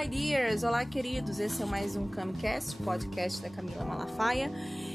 my dears! Olá, queridos! Esse é mais um Camcast, podcast da Camila Malafaia.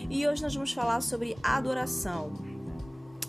E hoje nós vamos falar sobre adoração.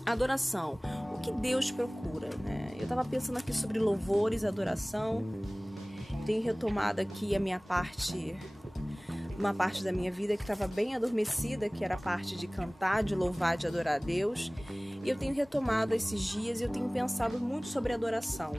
Adoração. O que Deus procura, né? Eu tava pensando aqui sobre louvores, adoração. Tenho retomado aqui a minha parte uma parte da minha vida que estava bem adormecida, que era a parte de cantar, de louvar, de adorar a Deus. E eu tenho retomado esses dias e eu tenho pensado muito sobre adoração.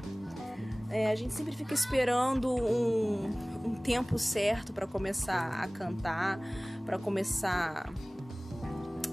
É, a gente sempre fica esperando um, um tempo certo para começar a cantar, para começar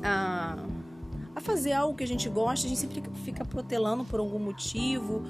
a, a fazer algo que a gente gosta. A gente sempre fica protelando por algum motivo,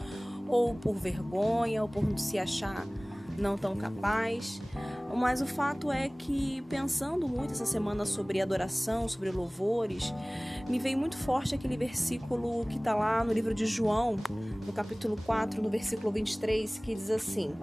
ou por vergonha, ou por se achar não tão capaz. Mas o fato é que, pensando muito essa semana sobre adoração, sobre louvores, me veio muito forte aquele versículo que está lá no livro de João, no capítulo 4, no versículo 23, que diz assim: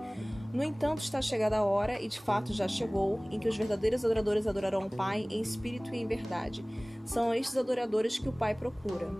No entanto, está chegada a hora, e de fato já chegou, em que os verdadeiros adoradores adorarão o Pai em espírito e em verdade. São estes adoradores que o Pai procura.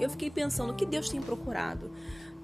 Eu fiquei pensando o que Deus tem procurado.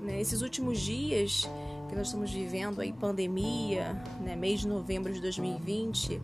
Né? Esses últimos dias que nós estamos vivendo aí, pandemia, né, mês de novembro de 2020, uh,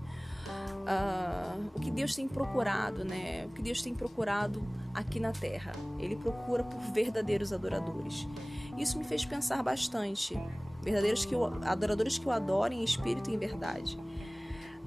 ah, o que Deus tem procurado, né? O que Deus tem procurado aqui na Terra. Ele procura por verdadeiros adoradores. Isso me fez pensar bastante. Verdadeiros que o, adoradores que o adorem em espírito e em verdade.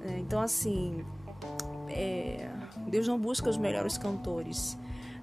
É, então, assim, é, Deus não busca os melhores cantores.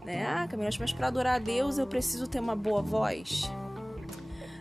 Né? Ah, Camila, mas para adorar a Deus eu preciso ter uma boa voz.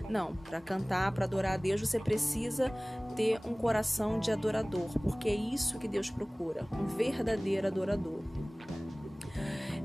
Não, para cantar, para adorar a Deus, você precisa ter um coração de adorador, porque é isso que Deus procura, um verdadeiro adorador.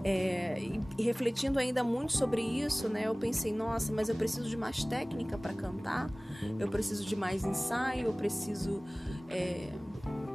É, e, refletindo ainda muito sobre isso, né, eu pensei, nossa, mas eu preciso de mais técnica para cantar, eu preciso de mais ensaio, eu preciso é,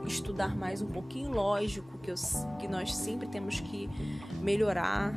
estudar mais um pouquinho. Lógico que, eu, que nós sempre temos que melhorar,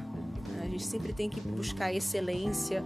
gente sempre tem que buscar excelência,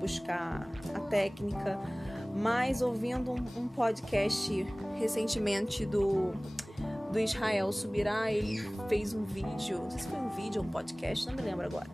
buscar a técnica, mas ouvindo um, um podcast recentemente do, do Israel Subirá, ele fez um vídeo, não sei se foi um vídeo ou um podcast, não me lembro agora,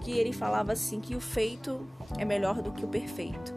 que ele falava assim que o feito é melhor do que o perfeito.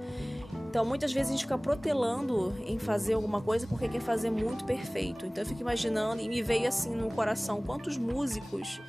Então, muitas vezes a gente fica protelando em fazer alguma coisa porque quer fazer muito perfeito. Então, eu fico imaginando e me veio assim no coração quantos músicos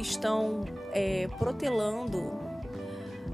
estão é, protelando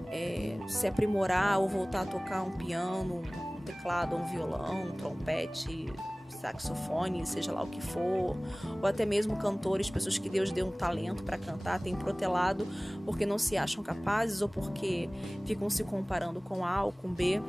é, se aprimorar ou voltar a tocar um piano, um teclado, um violão, um trompete, saxofone, seja lá o que for, ou até mesmo cantores, pessoas que Deus deu um talento para cantar, têm protelado porque não se acham capazes ou porque ficam se comparando com A ou com B.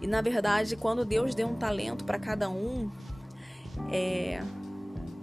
E na verdade, quando Deus deu um talento para cada um, é,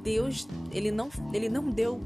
Deus ele não, ele não deu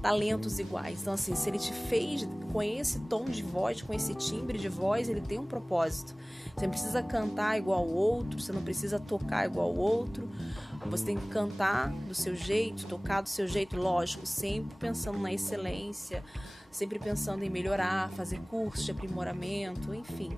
talentos iguais. Então, assim, se ele te fez com esse tom de voz, com esse timbre de voz, ele tem um propósito. Você não precisa cantar igual ao outro, você não precisa tocar igual ao outro. Você tem que cantar do seu jeito, tocar do seu jeito, lógico, sempre pensando na excelência, sempre pensando em melhorar, fazer cursos de aprimoramento, enfim.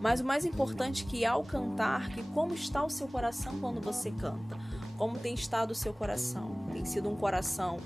Mas o mais importante é que ao cantar, que como está o seu coração quando você canta? Como tem estado o seu coração? Tem sido um coração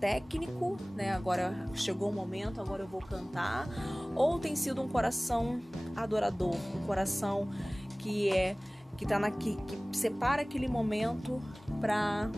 técnico, né? Agora chegou o momento, agora eu vou cantar, ou tem sido um coração adorador, um coração que é que tá na que, que separa aquele momento para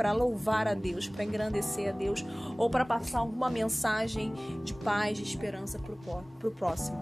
para louvar a Deus, para engrandecer a Deus ou para passar alguma mensagem de paz, de esperança para o próximo.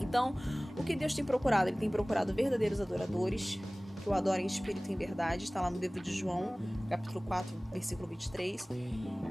Então, o que Deus tem procurado? Ele tem procurado verdadeiros adoradores, que o adora em espírito e em verdade, está lá no livro de João, capítulo 4, versículo 23.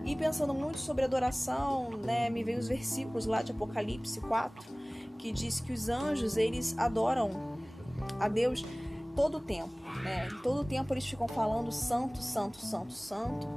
E pensando muito sobre adoração, né, me veio os versículos lá de Apocalipse 4, que diz que os anjos, eles adoram a Deus todo o tempo, né? Todo o tempo eles ficam falando santo, santo, santo, santo.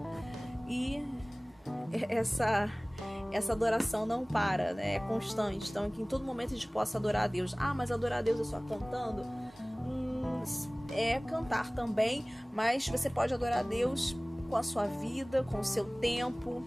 E essa essa adoração não para, né? É constante. Então, que em todo momento a gente possa adorar a Deus. Ah, mas adorar a Deus é só cantando? Hum, é cantar também, mas você pode adorar a Deus com a sua vida, com o seu tempo.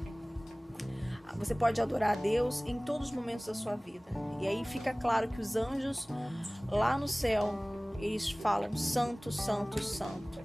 Você pode adorar a Deus em todos os momentos da sua vida. E aí fica claro que os anjos lá no céu, eles falam santo, santo, santo,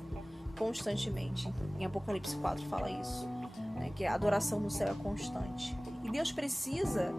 constantemente. Em Apocalipse 4 fala isso, né? que a adoração no céu é constante. E Deus precisa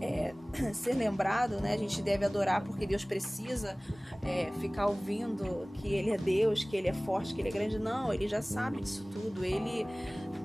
é, ser lembrado, né? A gente deve adorar porque Deus precisa é, ficar ouvindo que Ele é Deus, que Ele é forte, que Ele é grande. Não, Ele já sabe disso tudo. Ele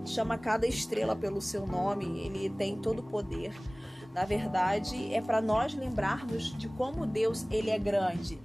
chama cada estrela pelo seu nome. Ele tem todo o poder. Na verdade, é para nós lembrarmos de como Deus ele é grande.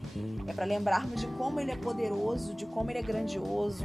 É para lembrarmos de como ele é poderoso, de como ele é grandioso.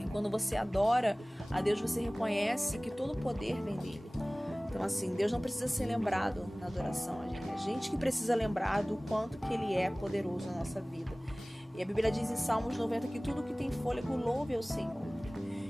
E quando você adora a Deus, você reconhece que todo o poder vem dele. Então, assim, Deus não precisa ser lembrado na adoração. A gente que precisa lembrar do quanto que Ele é poderoso na nossa vida. E a Bíblia diz em Salmos 90 que tudo que tem fôlego louve ao Senhor.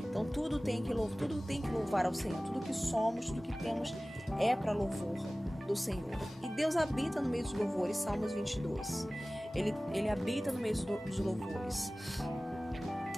Então, tudo tem que louvar, tudo tem que louvar ao Senhor. Tudo que somos, tudo que temos é para louvor do Senhor. E Deus habita no meio dos louvores, Salmos 22. Ele, ele habita no meio dos louvores.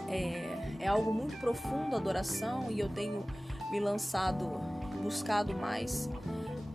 É, é algo muito profundo a adoração e eu tenho me lançado buscado mais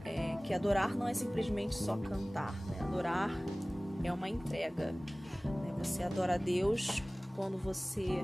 é, que adorar não é simplesmente só cantar, né? adorar é uma entrega. Né? Você adora a Deus quando você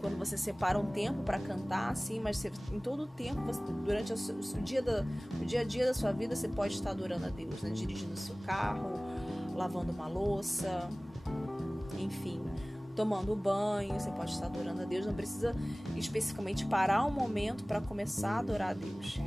quando você separa um tempo para cantar, assim, mas você, em todo o tempo, você, durante o, o, dia da, o dia a dia da sua vida, você pode estar adorando a Deus, né? dirigindo seu carro, lavando uma louça, enfim tomando banho, você pode estar adorando a Deus, não precisa especificamente parar um momento para começar a adorar a Deus.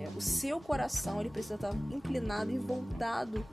É, o seu coração ele precisa estar inclinado e voltado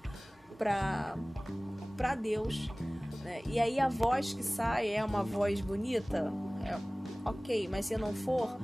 para Deus. Né? E aí a voz que sai é uma voz bonita, é, ok, mas se não for,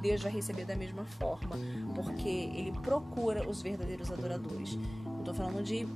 Deus vai receber da mesma forma, porque Ele procura os verdadeiros adoradores. Eu tô falando de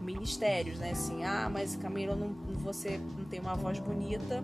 ministérios, né? Assim, ah, mas Camila, não, você não tem uma voz bonita,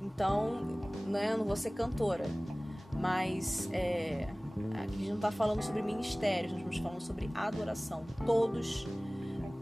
então, né, não vou ser cantora. Mas é, aqui a gente não está falando sobre ministérios, nós estamos falando sobre adoração. Todos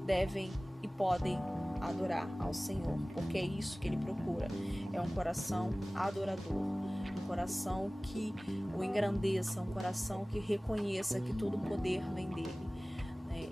devem e podem adorar ao Senhor, porque é isso que Ele procura. É um coração adorador, um coração que o engrandeça, um coração que reconheça que todo o poder vem dele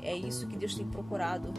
é isso que Deus tem procurado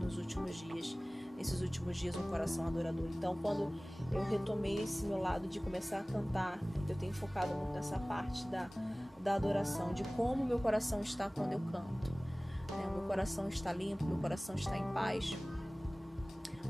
nos últimos dias, nesses últimos dias, um coração adorador. Então, quando eu retomei esse meu lado de começar a cantar, eu tenho focado muito nessa parte da, da adoração, de como meu coração está quando eu canto. Né? Meu coração está limpo, meu coração está em paz.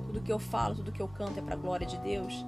Tudo que eu falo, tudo que eu canto é para a glória de Deus.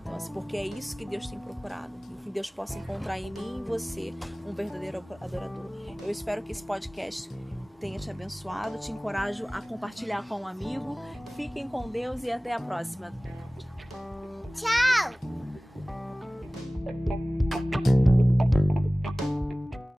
Então, assim, porque é isso que Deus tem procurado. Que Deus possa encontrar em mim e em você um verdadeiro adorador. Eu espero que esse podcast tenha te abençoado. Te encorajo a compartilhar com um amigo. Fiquem com Deus e até a próxima. Tchau!